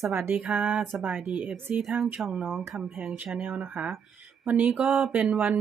สวัสดีค่ะ สบายดีเอฟซีทั้งช่องน้องคำแพงชาแนลนะคะ วันนี้ก็เป็นวัน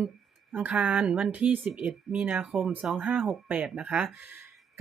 อังคารวันที่ 11 มีนาคม 2568 นะคะ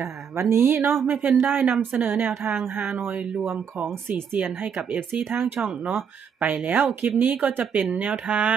กะวันนี้เนาะแม่เพนได้นำเสนอแนวทางฮานอยรวมของสี่เซียนให้กับเอฟซีทั้งช่องเนาะไปแล้วคลิปนี้ก็จะเป็นแนวทาง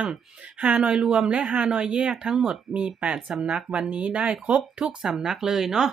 ฮานอยรวมและฮานอยแยกทั้งหมดมี 8สำนักวันนี้ได้ครบทุกสำนักเลยเนาะ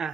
อะ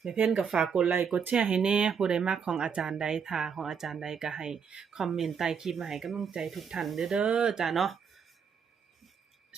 แม่เพ่นก็ฝากกดไลค์กดแชร์ให้แน่ผู้ใดมากของอาจารย์ใดทาของอาจารย์ใดก็ให้คอมเมนต์ใต้คลิปมาให้กำลังใจทุกท่านเด้อจ้าเนาะ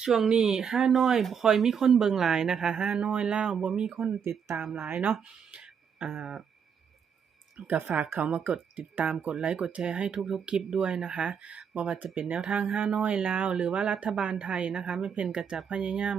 ช่วงนี้ห้าน้อยคอยมีคนเบิงหลายนะคะห้าน้อยเล่าวบ่มีคนติดตามหลายเนาะอ่า ก็ฝากเขามากดติดตามกดไลค์กดแชร์ให้ทุกๆคลิปด้วยนะคะบ่ว่าจะเป็นแนวทางห้าน้อยลาวหรือว่ารัฐบาลไทยนะคะแม่เพ่นก็จะพยายาม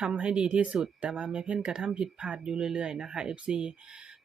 ทำให้ดีที่สุด แต่ว่าแม่เพ่นก็ทำผิดพลาดอยู่เรื่อยๆนะคะ FC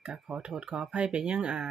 ก็ขอโทษขออภัยไปยังอา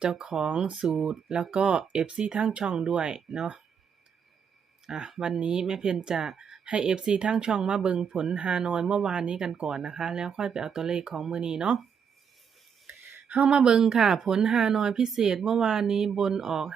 เจ้าของสูตรแล้วก็ FC ทั้งช่องด้วยเนาะอะวันนี้แม่เพียนจะให้ FC ทั้งช่องมาเบิงผลฮานอยเมื่อวานนี้กันก่อนนะคะ แล้วค่อยไปเอาตัวเลขของมือนี้เนาะ เข้ามาเบิงค่ะ ผลฮานอยพิเศษเมื่อวานนี้บนออก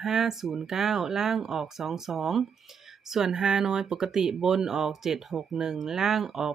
509 ล่างออก 22 ส่วนฮานอยปกติบนออก 761 ล่างออก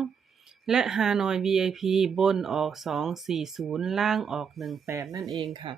82 และฮานอย VIP บนออก 240 ล่างออก 18 นั่นเองค่ะ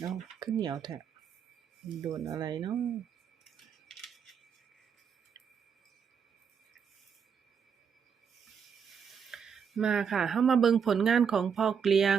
เอาขึ้นเหนียวแทะโดนอะไรเนาะ มาค่ะ เข้ามาเบิงผลงานของพ่อเกลียง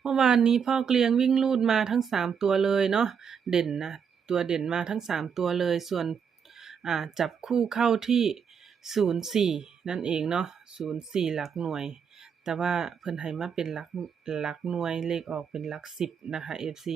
เมื่อวานนี้พ่อเกลียงวิ่งลูดมาทั้งสามตัวเลยเนาะ เด่นนะ ตัวเด่นมาทั้งสามตัวเลย ส่วนอ่าจับคู่เข้าที่ศูนย์สี่นั่นเองเนาะศูนย์สี่หลักหน่วย แต่ว่าเพิ่นให้มาเป็นหลักหลักหน่วยเลขออกเป็นหลักสิบนะคะ FC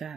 ก็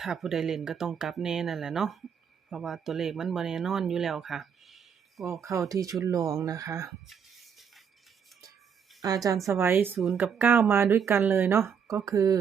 ถ้าผู้ใดเล่นก็ต้องกลับแน่นั่นแหละเนาะ เพราะว่าตัวเลขมันบ่แน่นอนอยู่แล้วค่ะ ก็เข้าที่ชุดรองนะคะ อาจารย์สวัยศูนย์กับเก้ามาด้วยกันเลยเนาะก็คือ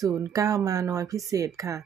ศูนย์เก้ามาน้อยพิเศษค่ะ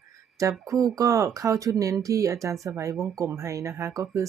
จับคู่ก็เข้าชุดเน้นที่อาจารย์สวัยวงกลมให้นะคะ ก็คือ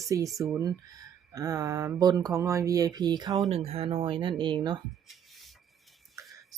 40อ่าบนของนอย VIP เข้า1ฮานอยนั่นเองเนาะ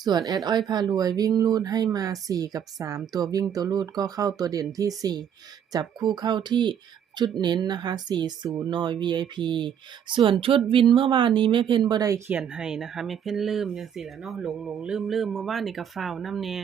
ส่วนแอดอ้อยพารวยวิ่งลูดให้มา 4 กับ 3 ตัววิ่งตัวลูดก็เข้าตัวเด่นที่ 4 จับคู่เข้าที่ ชุดเน้นนะคะ 40นอย VIP ส่วนชุดวินเมื่อวานนี้แม่เพนบ่ได้เขียนให้นะคะแม่เพนลืมจังซี่แหละเนาะหลงหลงลืมลืมเมื่อวานนี้ก็ฟ้าวน้ำแน่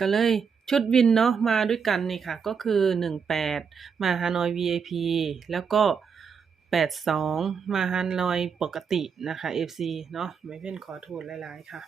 ก็เลยชุดวินเนาะมาด้วยกันนี่ค่ะ ก็คือ 18 มาฮานอย VIP แล้วก็ 82 มาฮานอยปกตินะคะ FC เนาะแม่เพนขอโทษหลาย ๆ ค่ะ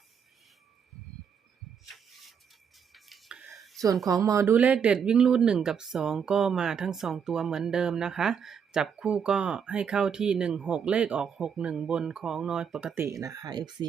ส่วนของหมอดูเลขเด็ดวิ่งรูดหนึ่งกับสองก็มาทั้งสองตัวเหมือนเดิมนะคะ จับคู่ก็ให้เข้าที่หนึ่งหกเลขออกหกหนึ่งบนของน้อยปกตินะคะ FC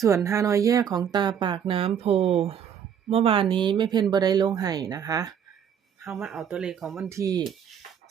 ส่วนฮานอยแยกของตาปากน้ำโพ เมื่อวานนี้ไม่เพ่นบได้ลงไห้นะคะเข้ามาเอาตัวเลขของวันที่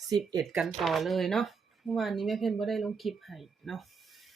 สิบเอ็ดกันต่อเลยเนาะเมื่อวานนี้แม่เพ่นบได้ลงคลิปให้เนาะ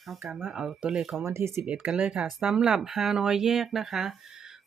เอาการมาเอาตัวเลขของวันที่ 11 กันเลยค่ะสำหรับฮานอยแยกนะคะ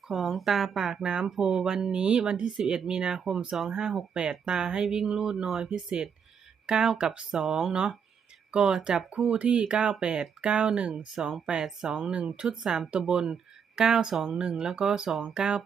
ของตาปากน้ำโพวันนี้วันที่ 11 มีนาคม 2568 ตาให้วิ่งลูดน้อยพิเศษ 9 กับ 2 เนาะก็จับคู่ที่ 98 91 28 21 ชุด 3 ตัวบน 921 แล้วก็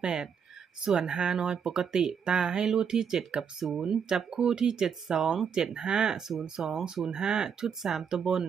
298 ส่วนฮานอยปกติตาให้รูดที่ 7 กับ 0 จับคู่ที่ 72 75 02 05 ชุด 3 ตัวบน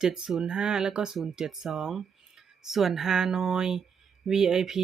705 แล้วก็ 072 ส่วนฮานอย VIP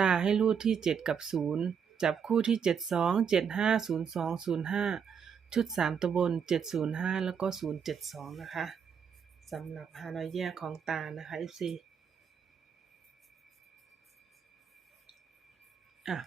ตาให้รูดที่ 7 กับ 0 จับคู่ที่ 72 75 02 05 ชุด 3ตัวบน 705 แล้วก็ 072 นะคะสำหรับฮานอยแยกของตานะคะ FC อะ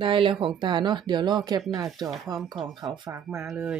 ได้แล้วของตาเนาะเดี๋ยวรอกแคปหน้าจอพร้อมของเขาฝากมาเลย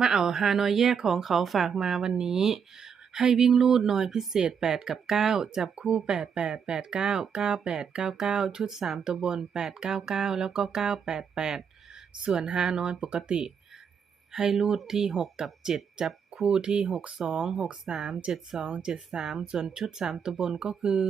มาเอาฮานอยแยกของเขาฝากมาวันนี้ ให้วิ่งลูดน้อยพิเศษ 8 กับ 9 จับคู่ 8 8 8 9 9 8 9 9 ชุด 3 ตัวบน 8 9 9 แล้วก็ 9 8 8 ส่วนฮานอยปกติ ให้ลูดที่ 6 กับ 7 จับคู่ที่ 6 2 6 3 7 2 7 3 ส่วนชุด 3 ตัวบนก็คือ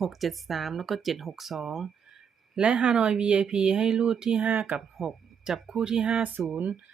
6 7 3 แล้วก็ 7 6 2 และฮานอย VIP ให้ลูดที่ 5 กับ 6 จับคู่ที่ 50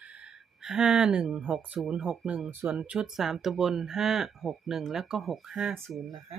ห้าหนึ่งหกศูนย์หกหนึ่งส่วนชุดสามตัวบนห้าหกหนึ่งแล้วก็หกห้าศูนย์นะคะ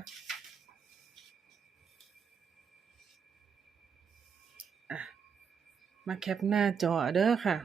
มาแคปหน้าจอเด้อค่ะ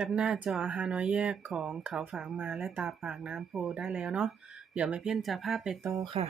แคปหน้าจอฮานอยแยกของเขาฝางมาและตาปากน้ำโพได้แล้วเนาะ เดี๋ยวไม่เพี้ยนจะภาพไปต่อค่ะ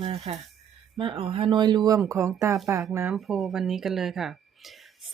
มาค่ะ มาเอาฮานอยรวมของตาปากน้ำโพวันนี้กันเลยค่ะ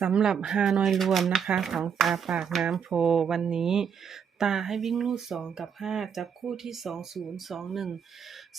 สำหรับฮานอยรวมนะคะของตาปากน้ำโพวันนี้ ตาให้วิ่งลูดสองกับห้าจับคู่ที่สองศูนย์สองหนึ่ง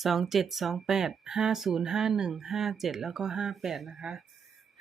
สองเจ็ดสองแปดห้าศูนย์ห้าหนึ่งห้าเจ็ดแล้วก็ห้าแปดนะคะ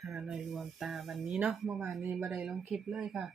หาหน่อยรวมตาวันนี้เนาะเมื่อวานนี้บัไดลงคลิปเลยค่ะ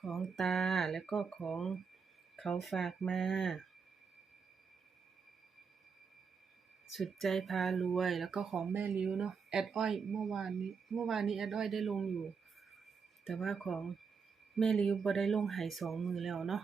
ของตาแล้วก็ของเขาฝากมา สุดใจพารวยแล้วก็ของแม่ลิ้วเนาะแอดอ้อยเมื่อวานนี้เมื่อวานนี้แอดอ้อยได้ลงอยู่ แต่ว่าของแม่ลิ้วบ่ได้ลงหายสองมือแล้วเนาะ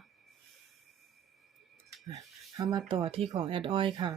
เอามาต่อที่ของแอดอ้อยค่ะ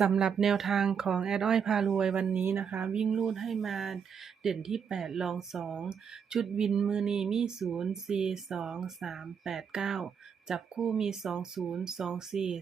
สำหรับแนวทางของแอดอ้อยพารวยวันนี้นะคะ วิ่งรูดให้มาเด่นที่ 8 ลอง 2 ชุดวินมือนีมี0 4 2 3 8 9 จับคู่มี 2 0 2 4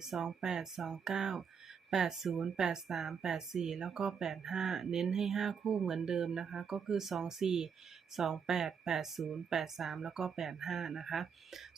80 8 3 8 4 แล้วก็ 8 5 เน้นให้ 5 คู่เหมือนเดิมนะคะ ก็คือ 2 4 2 8 8 0 8 3 แล้วก็ 8 5 นะคะ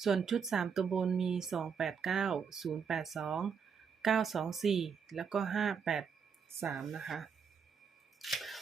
ส่วนชุด 3 ตัวบนมี 2 8 9 0 8 2 9 2 4 แล้วก็ 5 8 3 นะคะ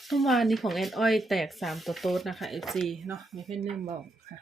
เมื่อวานนี้ของแอนอ้อยแตก 3 ตัวโต๊ดนะคะ FC เนาะม่เพิ่อนลืมบอกค่ะ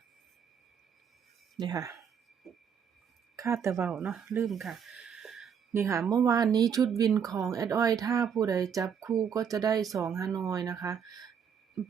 นี่ค่ะคาดแต่เบาเนาะลืมค่ะ นี่ค่ะ เมื่อวานนี้ชุดวินของแอดอ้อย ถ้าผู้ใดจับคู่ก็จะได้สองฮานอยนะคะ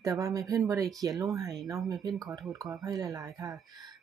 แต่ว่าไม่เพ่นบริเขียนลงให้เนาะไม่เพ่นขอโทษขออภัยหลาย ๆ ค่ะ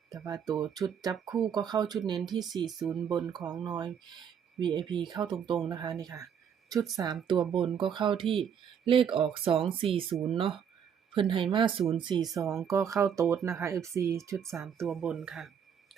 แต่ว่าตัวชุดจับคู่ก็เข้าชุดเน้นที่ 40 บนของนอย VIP เข้าตรงๆนะคะนี่ค่ะ ชุด 3 ตัวบนก็เข้าที่เลขออก 240 เนาะเพิ่นให้มา042 ก็เข้าโต๊ดนะคะ FC ชุด 3 ตัวบนค่ะ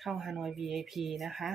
เข้าฮานอย VIP นะคะ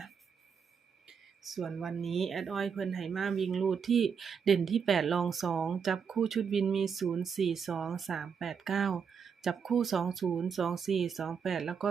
ส่วนวันนี้ แอดออยเพิ่นไหมาวิ่งรูดที่เด่นที่ 8 ลอง 2 จับคู่ชุดวินมี 0 4 2 3 8 9 จับคู่ 20 24 28 แล้วก็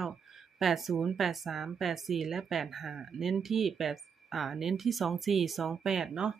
29 80 83 84 และ85 เน้นที่8อ่าเน้นที่ 24 28 เนาะ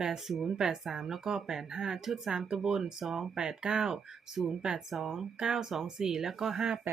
80 83 แล้วก็ 85 ชุด 3 ตัวบน 2 89 082 924 แล้วก็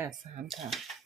583 ค่ะ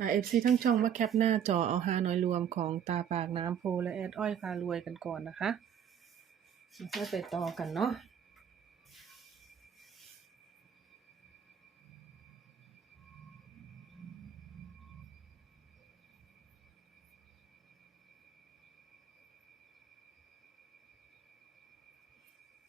อ่าเอฟซีทั้งช่องมาแคปหน้าจอเอาฮานอยรวมของตาปากน้ำโพและแอดอ้อยพารวยกันก่อนนะคะค่อยไปต่อกันเนาะ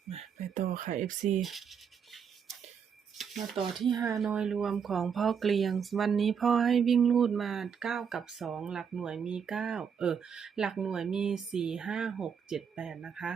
มาไปต่อค่ะ FC มาต่อที่ฮานอยรวมของพ่อเกลียง วันนี้พ่อให้วิ่งรูดมาเก้ากับสองหลักหน่วยมีเก้าเออ หลักหน่วยมีสี่ห้าหกเจ็ดแปดนะคะ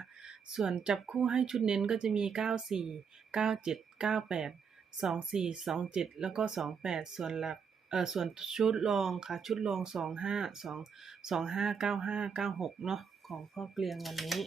ส่วนจับคู่ให้ชุดเน้นก็จะมีเก้าสี่เก้าเจ็ดเก้าแปดสองสี่สองเจ็ดแล้วก็สองแปดส่วนหลักเออส่วนชุดรองค่ะ ชุดรองสองห้าสองสองห้าเก้าห้าเก้าหกเนาะของพ่อเกลียงวันนี้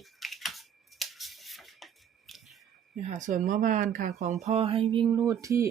นี่ค่ะ ส่วนเมื่อวานค่ะของพ่อให้วิ่งรูดที่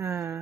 อ่า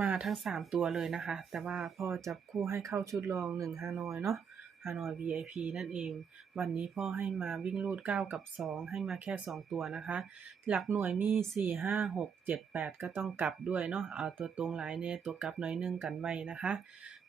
มาทั้งสามตัวเลยนะคะ แต่ว่าพ่อจับคู่ให้เข้าชุดรองหนึ่งฮานอยเนาะฮานอย VIP นั่นเอง วันนี้พ่อให้มาวิ่งรูดเก้ากับสองให้มาแค่สองตัวนะคะ หลักหน่วยมีสี่ห้าหกเจ็ดแปดก็ต้องกลับด้วยเนาะ เอาตัวตรงหลายเนี่ยตัวกลับหน่อยหนึงกันไว้นะคะ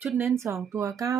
ชุดเน้นสองตัวเก้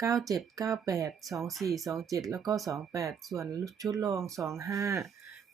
าสี่เก้าเจ็ดเก้าแปดสองสี่สองเจ็ดแล้วก็สองแปดส่วนชุดรองสองห้า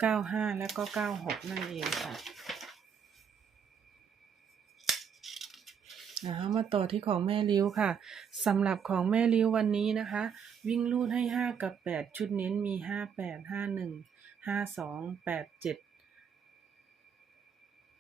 เก้าห้าแล้วก็เก้าหกนั่นเองค่ะนะคะมาต่อที่ของแม่ริ้วค่ะสำหรับของแม่ริ้ววันนี้นะคะ วิ่งลูดให้ห้ากับแปดชุดเน้นมีห้าแปดห้าหนึ่งห้าสองแปดเจ็ด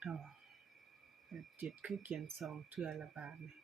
เอาแปดเจ็ดคือเขียนสองเทือละบาทเนี่ย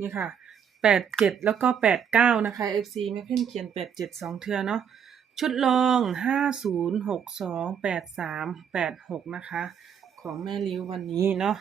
นี่ค่ะแปดเจ็ดแล้วก็แปดเก้านะคะ FC แม่เพ่นเขียนแปดเจ็ดสองเทือเนาะชุดรองห้าศูนย์หกสองแปดสามแปดหกนะคะ ของแม่ริ้ววันนี้เนาะ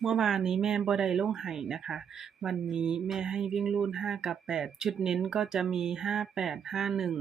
เมื่อวานนี้แม่บ่ได้ลงไห้นะคะ วันนี้แม่ให้วิ่งรุ่นห้ากับแปดชุดเน้นก็จะมีห้าแปดห้าหนึ่ง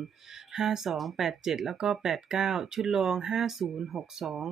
ห้าสองแปดเจ็ดแล้วก็แปดเก้าชุดรองห้าศูนย์หกสอง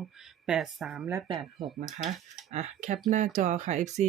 แปดสามและแปดหกนะคะ อะ แคปหน้าจอค่ะ FC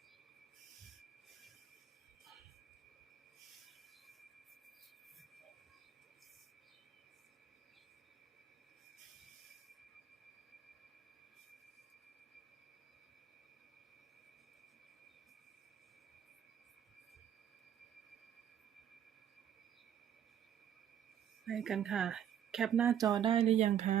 กันค่ะ แคปหน้าจอได้หรือยังคะ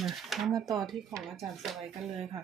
มาเรามาต่อที่ของอาจารย์สวัยกันเลยค่ะ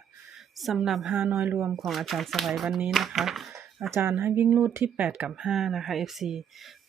สำหรับฮานอยรวมของอาจารย์สวัยวันนี้นะคะ อาจารย์ให้วิ่งรูดที่ 8 กับ 5 นะคะ FC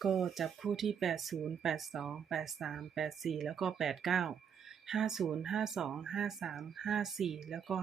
ก็จับคู่ที่ 80 82 83 84 แล้วก็ 89 50 52 53 54 แล้วก็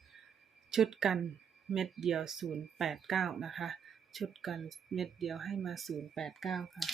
58 ชุดกันเม็ดเดียว 089 นะคะ ชุดกันเม็ดเดียวให้มา 089 ค่ะ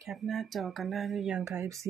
แคปหน้าจอกันได้หรือยังคะ FC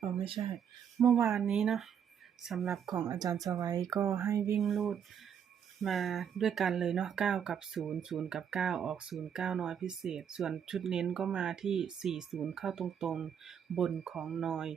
อ๋อไม่ใช่ เมื่อวานนี้นะ สำหรับของอาจารย์สวัยก็ให้วิ่งลูดมาด้วยกันเลยเนาะ9กับ 0 0 กับ 9 ออก 0 9 น้อยพิเศษ ส่วนชุดเน้นก็มาที่ 40 เข้าตรงๆ บนของนอย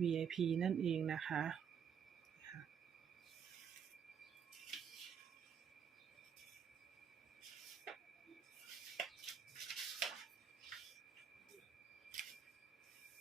VIP นั่นเองนะคะ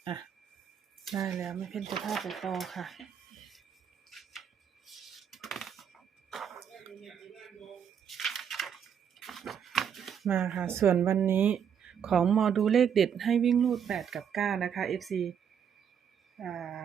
อะ ได้แล้วไม่เพ้นจะพาไปต่อค่ะ มาค่ะ ส่วนวันนี้ของมอดูเลขเด็ดให้วิ่งรูด8กับ9นะคะ FC อ่า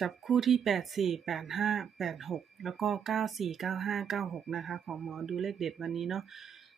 จับคู่ที่ 84 85 86 แล้วก็ 94 95 96 นะคะ ของหมอดูเลขเด็ดวันนี้เนาะ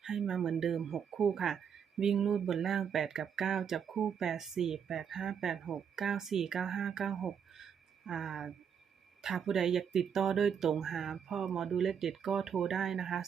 ให้มาเหมือนเดิม 6 คู่ค่ะ วิ่งรูดบนล่าง 8 กับ 9 จับคู่ 84 85 86 94 95 96อ่า ถ้าผู้ใดอยากติดต่อโดยตรงหาพ่อหมอดูเลขเด็ดก็โทรได้นะคะ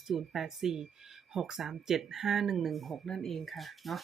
084 637 5116 นั่นเองค่ะเนาะ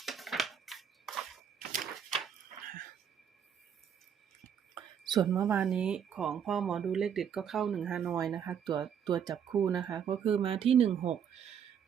ส่วนเมื่อวานนี้ของพ่อหมอดูเลขเด็ดก็เข้าหนึ่งฮานอยนะคะ ตัวตัวจับคู่นะคะ ก็คือมาที่หนึ่งหก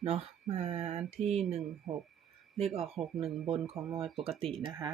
เนาะมาที่หนึ่งหกเลขออกหกหนึ่งบนของนอยปกตินะคะ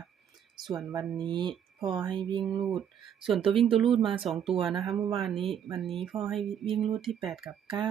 ส่วนวันนี้ พ่อให้วิ่งลูด ส่วนตัววิ่งตัวลูดมาสองตัวนะคะ เมื่อวานนี้วันนี้พ่อให้วิ่งลูดที่แปดกับเก้า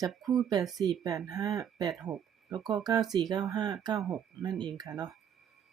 จับคู่แปดสี่แปดห้าแปดหกแล้วก็เก้าสี่เก้าห้าเก้าหกนั่นเองค่ะเนาะ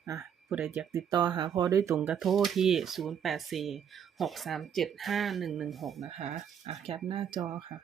อะผู้ใดอยากติดต่อหาพ่อด้วยตรงกระโทรที่ 0 8 4 6 3 7 5 1 1 6 นะคะอะแคปหน้าจอค่ะ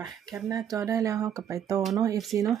ไปแคปหน้าจอได้แล้วเรากลับไปต่อเนาะ FC เนาะ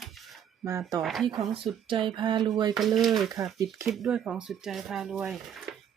มาต่อที่ของสุดใจพารวยกันเลยค่ะ ปิดคลิปด้วยของสุดใจพารวย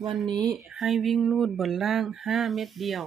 วันนี้ให้วิ่งลูดบนล่าง 5 เม็ดเดียว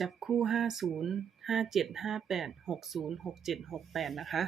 จับคู่ 50 57 58 60 67 68 นะคะ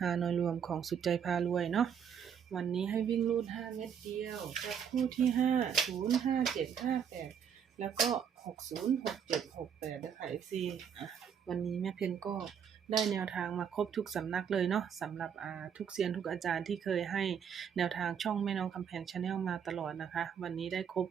หาหน่วยรวมของสุดใจพารวยเนาะวันนี้ให้วิ่งลูด 5 เม็ดเดียว จับคู่ที่ 5 0 5 7 5 8 แล้วก็ 60 67 68นะคะ FC อะวันนี้แม่เพนก็ ได้แนวทางมาครบทุกสำนักเลยเนาะสำหรับทุกเซียนทุกอาจารย์ที่เคยให้แนวทางช่องแม่น้องคำแพงชาแนลมาตลอดนะคะ วันนี้ได้ครบ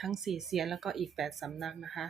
ทั้ง 4เซียนแล้วก็อีก 8 สำนักนะคะ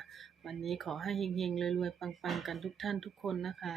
วันนี้ขอให้เฮงๆรวยๆ ปังๆ กันทุกท่านทุกคนนะคะ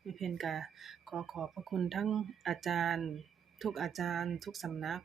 แม่เพนกาขอขอบพระคุณทั้งอาจารย์ ทุกอาจารย์ ทุกสำนัก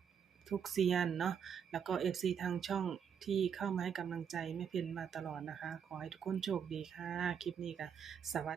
ทุกเซียนเนาะแล้วก็ FC ทางช่องที่เข้ามาให้กำลังใจแม่เพนมาตลอดนะคะ ขอให้ทุกคนโชคดีค่ะ คลิปนี้ก็สวัสดี